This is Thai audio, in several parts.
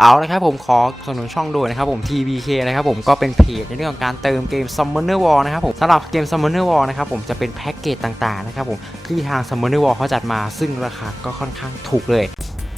เอาละครับผมขอสนับสนุนช่องด้วยนะครับผม TBK นะครับผมก็เป็นเพจในเรื่องของการเติมเกม Summoner War นะครับผมสำหรับเกม Summoner War นะครับผมจะเป็นแพ็กเกจต่างๆนะครับผมที่ทาง Summoner War เขาจัดมาซึ่งราคาก็ค่อนข้างถูกเลย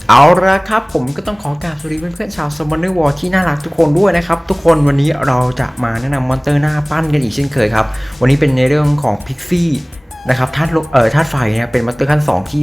เอาละครับผมก็ต้องขอกราบสวัสดีเพื่อนๆชาว Summoner War ที่น่ารักทุกคนด้วยนะครับ ทุกคนวันนี้เราจะมาแนะนำมอนเตอร์หน้าปั้นกันอีกเช่นเคยครับ วันนี้เป็นในเรื่องของ Pixie นะครับธาตุเอ่อธาตุไฟเนี่ยเป็นมอนเตอร์ขั้น 2 ที่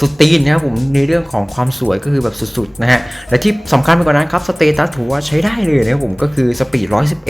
สุดตีนนะครับผมในเรื่องของความสวยก็คือแบบสุดๆนะฮะและที่สำคัญไปกว่านั้นครับสเตตัสถือว่าใช้ได้เลยนะครับผมก็คือสปีด 111 เ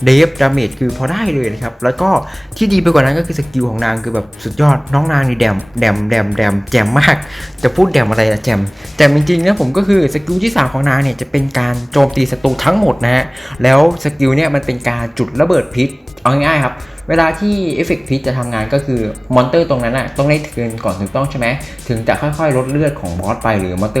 ดฟดาเมจคือพอได้เลยนะครับแล้วก็ที่ดีไปกว่านั้นก็คือสกิลของนางคือแบบสุดยอดน้องนางนี่แดมแดมแดมแดมแจมมาก จะพูดแดมอะไรละแจมแจมจริงๆนะผมก็คือสกิลที่ 3 ของนางเนี่ยจะเป็นการโจมตีศัตรูทั้งหมดนะฮะแล้วสกิลเนี่ยมันเป็นการจุดระเบิดพิษเอาง่ายๆครับ เวลาที่เอฟเฟกต์พิษจะทำงานก็คือมอนเตอร์ตรงนั้นอะต้องได้เทินก่อนถูกต้องใช่ไหมถึงจะค่อยๆ ลดเลือดของบอสไปหรือมอนเตอ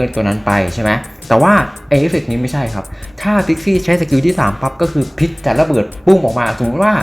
ร์ตัวนั้นไปใช่ไหมแต่ว่าไอเอฟเฟกต์นี้ไม่ใช่ครับ ถ้าพิกซี่ใช้สกิลที่ 3 ปั๊บก็คือพิษจะระเบิดปุ้งออกมาสมมติว่า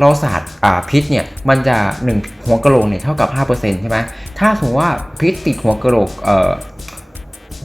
เราสาดอ่าพิษเนี่ยมันจะ 1 หัวกะโหลกเนี่ยเท่ากับ 5%ใช่ไหมถ้าสมมติว่าพิษติดหัวกะโหลกเอ่อ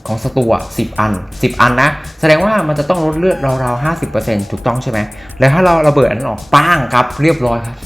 ของสตูอะสิอัน 10 อันนะ แสดงว่ามันจะต้องลดเลือดราวๆ50%ถูกต้องใช่ไหมแล้วถ้าเราระเบิดอันนั้นออกป้างครับเรียบร้อยครับ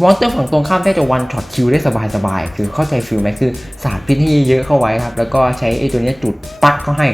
มอนสเตอร์ฝั่งตรงข้ามแทบจะวันช็อตคิวได้สบายๆ คือเข้าใจฟิลไหมคือสาดพิษให้เยอะเข้าไว้ครับ แล้วก็ใช้ไอ้ตัวนี้จุดปักเข้าให้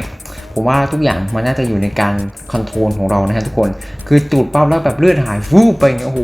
ผมว่าทุกอย่างมันน่าจะอยู่ในการคอนโทรลของเรานะฮะทุกคน คือจุดปั๊บแล้วแบบเลือดหายฟูบไปเงี้ยโอ้โห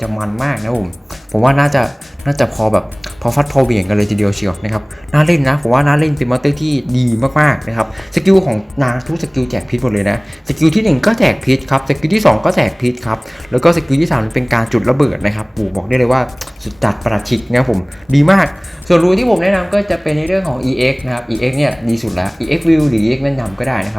จะมันมากนะผม ผมว่าน่าจะน่าจะพอแบบ พอฟัดพอเหวี่ยงกันเลยทีเดียวเชียวนะครับน่าเล่นนะผมว่าน่าเล่นเป็นมอนเตอร์ที่ดีมากๆนะครับสกิลของนางทุกสกิลแจกพิษหมดเลยนะสกิลที่ 1 ก็แจกพิษครับสกิลที่ 2 ก็แจกพิษครับแล้วก็สกิลที่3เป็นการจุดระเบิดนะครับปู่บอกได้เลยว่าสุดจัดประชิกนะครับผมดีมาก ส่วนรูที่ผมแนะนำก็จะเป็นในเรื่องของ EX นะครับ EX เนี่ยดีสุดแล้ว EX View หรือ EX แม่นยำก็ได้นะค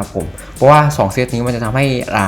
รับผมเพราะว่า 2 เซตนี้มันจะทำให้อ่า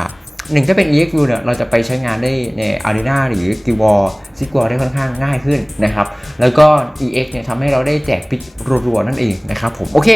หนึ่งถ้าเป็น EXU เนี่ยเราจะไปใช้งานได้ใน Arena หรือ g u i l d War ซิกวอได้ค่อนข้างง่ายขึ้นนะครับ แล้วก็ EX เนี่ยทำให้เราได้แจกพิกรัวๆนั่นเองนะครับผม โอเค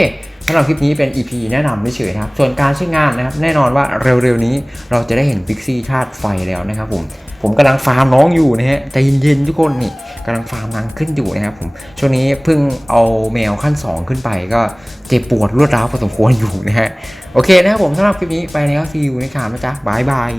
สำหรับคลิปนี้เป็น EP แนะนำเฉยๆนะครับ ส่วนการใช้งานนะครับ แน่นอนว่าเร็วๆนี้เราจะได้เห็นพิกซี่ธาตุไฟแล้วนะครับผมผมกำลังฟาร์มน้องอยู่นะฮะใจเย็นๆทุกคนนี่กำลังฟาร์มนางขึ้นอยู่นะครับผมช่วงนี้เพิ่งเอาแมวขั้น 2 ขึ้นไปก็เจ็บปวดรวดร้าวพอสมควรอยู่นะฮะโอเคนะครับผมสำหรับคลิปนี้ไปแล้วซีอูในข่าวนะจ๊ะบายบาย